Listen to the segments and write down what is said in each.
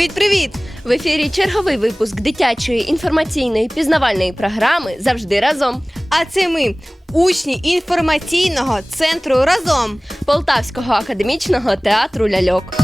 Привіт-привіт! В ефірі черговий випуск дитячої інформаційної пізнавальної програми завжди разом А це ми, учні інформаційного центру разом. Полтавського академічного театру ляльок.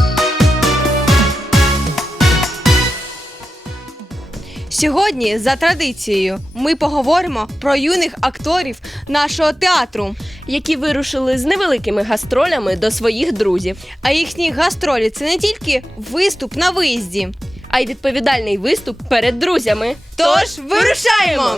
Сьогодні, за традицією, ми поговоримо про юних акторів нашого театру. Які вирушили з невеликими гастролями до своїх друзів, А їхні гастролі це не тільки виступ на виїзді. а й відповідальний виступ перед друзями. Тож вирушаємо!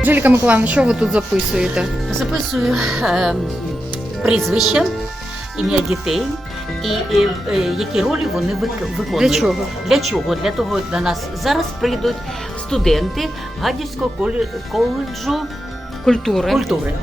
Анжеліка Миколаївна, що ви тут записуєте? Записую е, прізвища, ім'я дітей і, е, е, які ролі вони виконують. Для чого? Для чого? Для того до нас зараз прийдуть студенти Гадівського коледжу Культури. культури.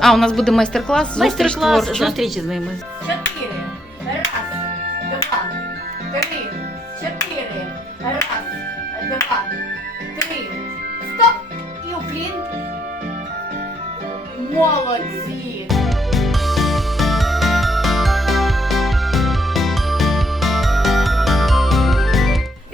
А, у нас буде майстер-клас. зустріч Майстер-клас, зустріч з ними. Чотири. Раз, два, три, чотири. Раз, два, Молодці!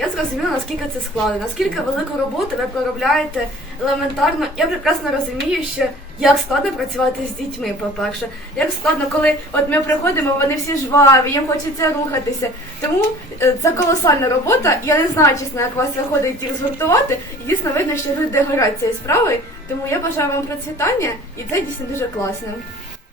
Я зрозуміла, наскільки це складно, наскільки велику роботу ви проробляєте елементарно. Я прекрасно розумію, що як складно працювати з дітьми, по-перше. Як складно, коли от ми приходимо, вони всі жваві, їм хочеться рухатися. Тому е, це колосальна робота. Я не знаю, чесно, як вас виходить їх згуртувати. І дійсно видно, що люди горять цією справою. Тому я бажаю вам процвітання, і це дійсно дуже класно.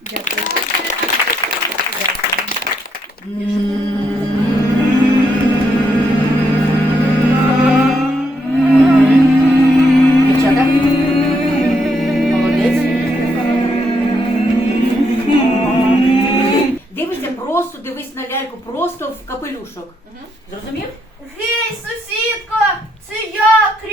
Дівчата?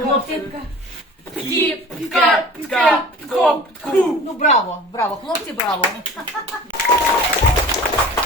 Бронхіт! Так, хлопці. Ну, браво, браво, хлопці, браво.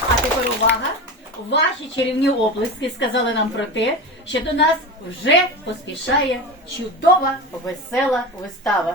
А тепер увага! Ваші чарівні оплески сказали нам про те, що до нас вже поспішає чудова весела вистава.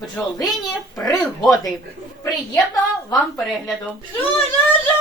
Бджолині пригоди. Приємного вам перегляду! Жу-жу-жу!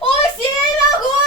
Усі нагору!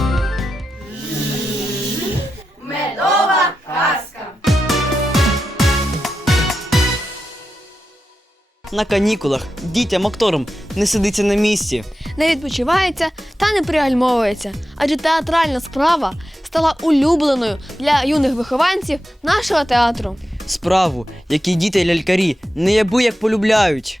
На канікулах дітям акторам не сидиться на місці. не відпочивається та не пригальмовується, адже театральна справа стала улюбленою для юних вихованців нашого театру. Справу, які діти лялькарі неабияк полюбляють.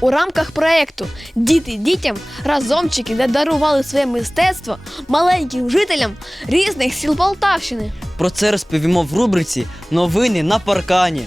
У рамках проєкту Діти дітям разомчики дарували своє мистецтво маленьким жителям різних сіл Полтавщини. Про це розповімо в рубриці Новини на паркані.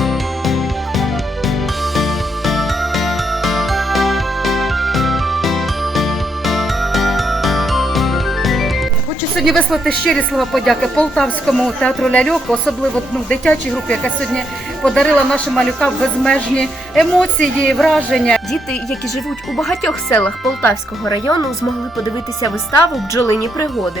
Сьогодні вислати щирі слова подяки Полтавському театру ляльок, особливо ну, дитячій групі, яка сьогодні подарила нашим малюкам безмежні емоції, враження. Діти, які живуть у багатьох селах Полтавського району, змогли подивитися виставу бджолині пригоди.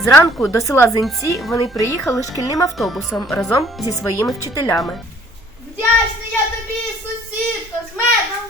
Зранку до села Зинці вони приїхали шкільним автобусом разом зі своїми вчителями. Вдячний я тобі, сусідко, з медом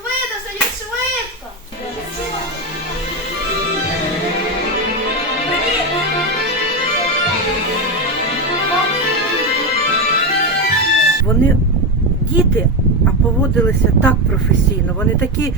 поводилися так професійно. Вони такі,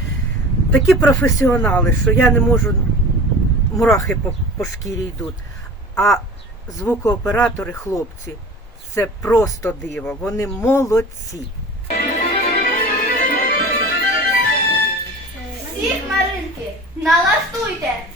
такі професіонали, що я не можу, мурахи по, по шкірі йдуть. А звукооператори, хлопці, це просто диво. Вони молодці. Всіх Маринки, налаштуйте.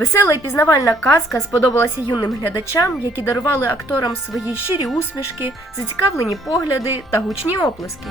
Весела і пізнавальна казка сподобалася юним глядачам, які дарували акторам свої щирі усмішки, зацікавлені погляди та гучні оплески.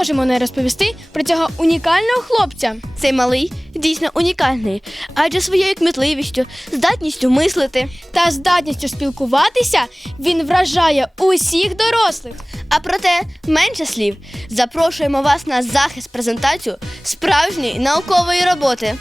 Можемо не розповісти про цього унікального хлопця. Цей малий дійсно унікальний, адже своєю кмітливістю, здатністю мислити та здатністю спілкуватися він вражає усіх дорослих. А проте менше слів. Запрошуємо вас на захист презентацію справжньої наукової роботи.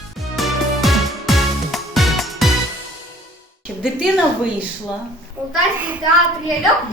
Щоб дитина вийшла Полтавський театр ляльок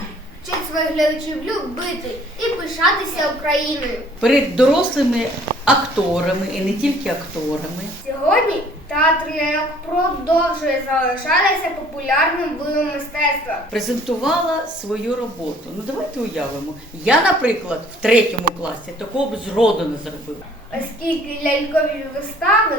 вчить своїх глядачів любити і пишатися Україною. перед дорослими акторами і не тільки акторами. Сьогодні театр ляльок продовжує залишатися популярним видом мистецтва. презентувала свою роботу. Ну давайте уявимо. Я, наприклад, в третьому класі такого б зроду не зробила. Оскільки лялькові вистави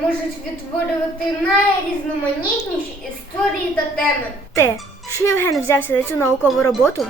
можуть відтворювати найрізноманітніші історії та теми. Те, що Євген взявся за цю наукову роботу,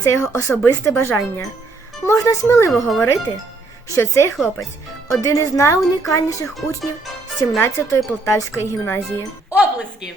це його особисте бажання. Можна сміливо говорити, що цей хлопець один із найунікальніших учнів 17-ї Полтавської гімназії. Оплесків!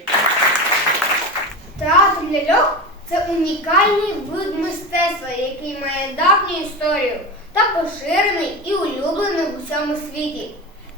Театр ляльок це унікальний вид мистецтва, який має давню історію та поширений і улюблений в усьому світі.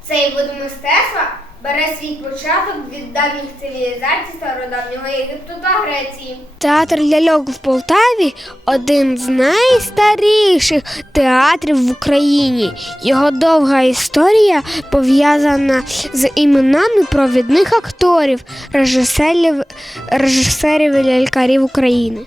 Цей вид мистецтва бере свій початок від давніх цивілізацій стародавнього Єгипту та Греції. Театр ляльок в Полтаві один з найстаріших театрів в Україні. Його довга історія пов'язана з іменами провідних акторів, режисерів, режисерів і лялькарів України.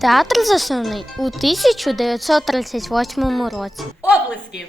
Театр заснований у 1938 році. Оплесків!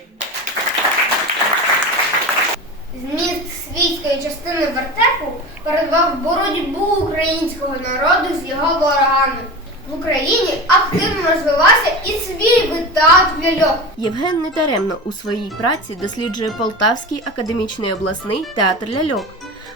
Зміст свійської частини вертепу передавав боротьбу українського народу з його ворогами. В Україні активно розвивався і свій вид театру ляльок. Євген недаремно у своїй праці досліджує Полтавський академічний обласний театр ляльок.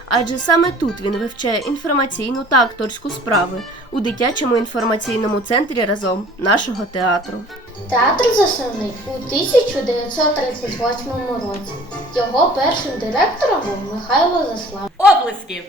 Адже саме тут він вивчає інформаційну та акторську справи у дитячому інформаційному центрі разом нашого театру. Театр заснований у 1938 році. Його першим директором був Михайло Заслав. Оплесків!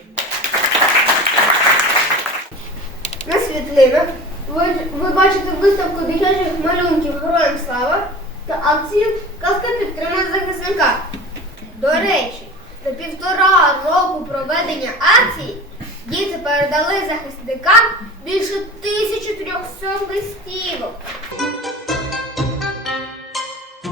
На світлинах ви, ви бачите виставку дитячих малюнків Героям Слава та акцію Казка підтримує захисника. До речі, за півтора року проведення акції діти передали захисникам більше 1300 листівок.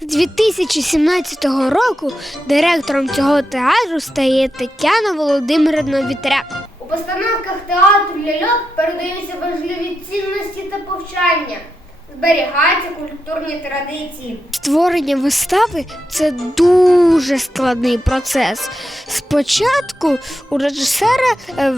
З 2017 року директором цього театру стає Тетяна Володимирівна Вітряк. Постановках театру ляльок передаються важливі цінності та повчання. Зберігаються культурні традиції. Створення вистави це дуже складний процес. Спочатку у режисера е,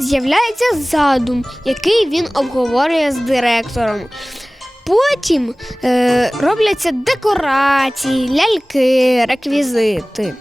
з'являється задум, який він обговорює з директором. Потім е, робляться декорації, ляльки, реквізити.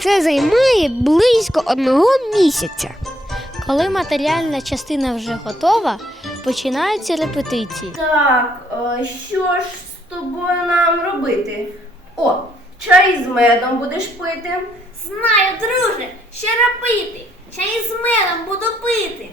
Це займає близько одного місяця. Коли матеріальна частина вже готова, починаються репетиції. Так, е, що ж з тобою нам робити? О, чай з медом будеш пити. Знаю, друже, що робити. Чай з медом буду пити.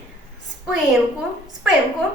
Спинку, спинку,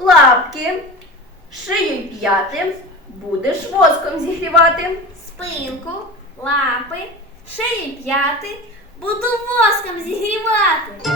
лапки, шию й п'яти. Будеш воском зігрівати. Спинку, лапи, шиї п'яти. Буду воском зігрівати.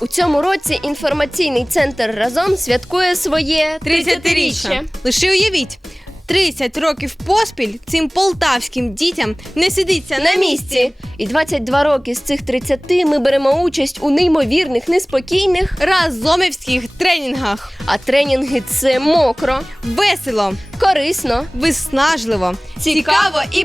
У цьому році інформаційний центр разом святкує своє 30-річчя. Лише уявіть, 30 років поспіль цим полтавським дітям не сидиться на місці. І 22 роки з цих 30 ми беремо участь у неймовірних, неспокійних. Разомівських тренінгах. А тренінги це мокро, Весело, корисно. виснажливо, цікаво і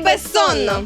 безсонно.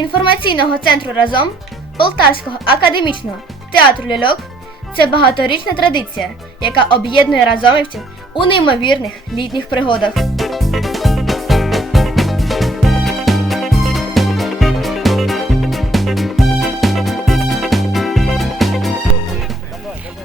Інформаційного центру разом Полтавського академічного театру ляльок це багаторічна традиція, яка об'єднує разомівців у неймовірних літніх пригодах.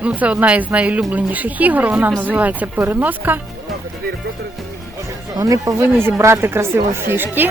Ну, це одна із найулюбленіших ігор. Вона називається переноска. Вони повинні зібрати красиво фішки.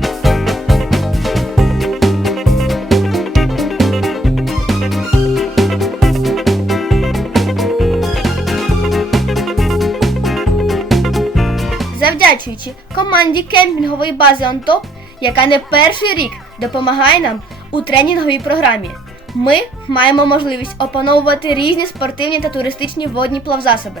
Команді кемпінгової бази «Онтоп», яка не перший рік допомагає нам у тренінговій програмі. Ми маємо можливість опановувати різні спортивні та туристичні водні плавзасоби.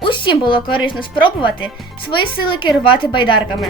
Усім було корисно спробувати свої сили керувати байдарками.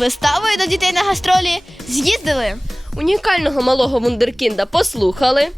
Виставою до дітей на гастролі з'їздили. Унікального малого вундеркінда послухали.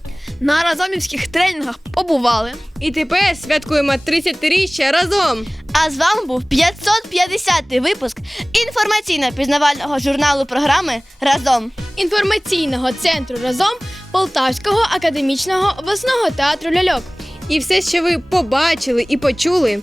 На разомівських тренінгах побували. І тепер святкуємо 30-річчя разом. А з вами був 550-й випуск інформаційно-пізнавального журналу програми Разом. Інформаційного центру разом Полтавського академічного обласного театру ляльок. І все, що ви побачили і почули,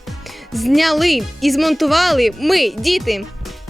зняли і змонтували ми, діти.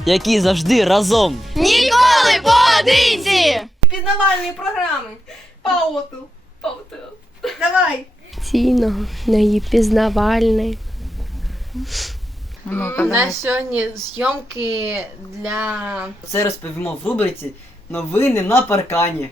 Які завжди разом. Ніколи поодинці! Пізнавальні програми. Пауту. Пауту. Давай. Ційного, найпізнавальний. Ну, У нас сьогодні зйомки для. Це розповімо в рубриці Новини на паркані.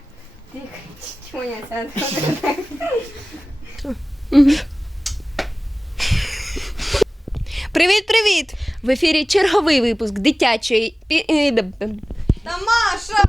Привіт, привіт! В ефірі черговий випуск дитячої пі- е, б- б- Та Маша!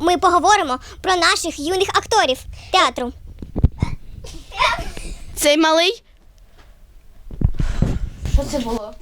Ми поговоримо про наших юних акторів театру. Цей малий. Що це було?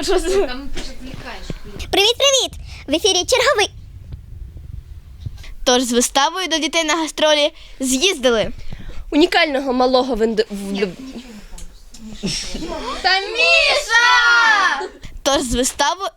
Що це? Привіт, привіт! В ефірі черговий. Тож з виставою до дітей на гастролі з'їздили. унікального малого венд... Та Міша! Тож з виставою.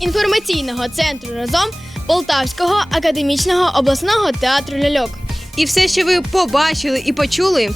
Інформаційного центру разом Полтавського академічного обласного театру ляльок. І все, що ви побачили і почули,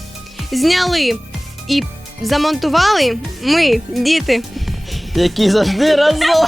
зняли і замонтували ми, діти. Які завжди разом.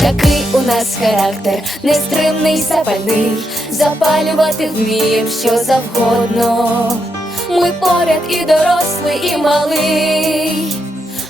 Такий у нас характер, нестримний, запальний, запалювати вмієм що завгодно. Ми поряд і дорослий, і малий.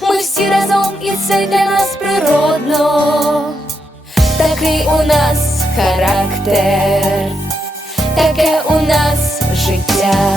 Ми всі разом, і це для нас природно. Такий у нас характер. Таке у нас життя,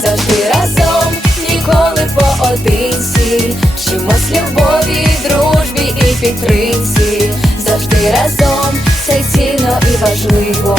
завжди разом, ніколи поодинці. Вчимось любові, дружбі і підтримці. Завжди разом, це цінно і важливо.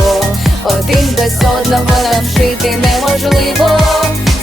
Один без одного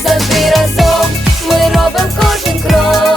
завжди разом ми робимо кожен крок.